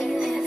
you.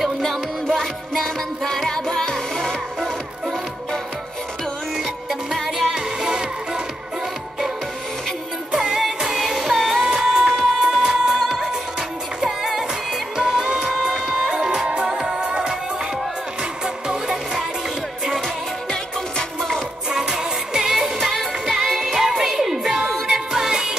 그대로 넘봐 나만 바라봐.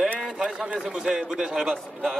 네, 다시 샵에서 무대 잘 봤습니다.